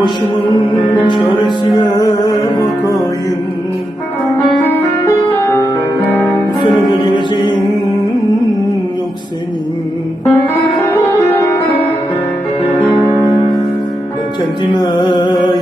başımın çaresine bakayım. De geleceğin yok senin. Ben kendime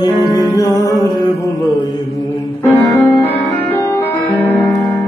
yeni bir yar bulayım.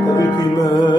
Tabii kıymet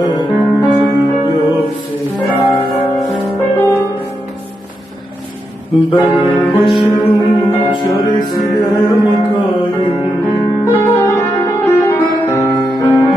ben başımın çaresine bakayım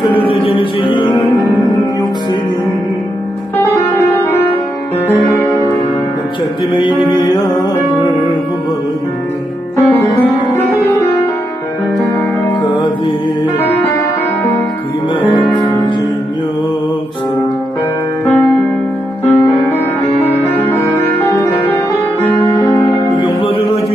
sene de geleceğin yok senin. Ben kendime yeni bir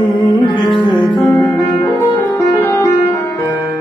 bekledim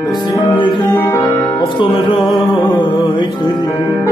Resimleri haftalara ekledim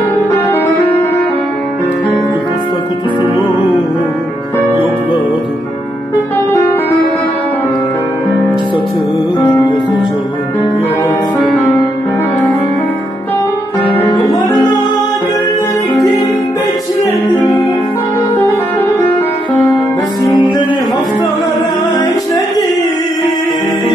Bir posta kutusunu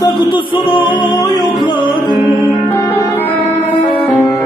Posta kutusunu yokladım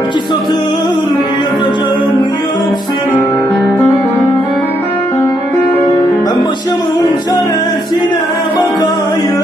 İki satır yazacağım yok senin. Ben başımın çaresine bakayım.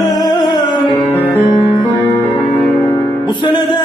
Bu senede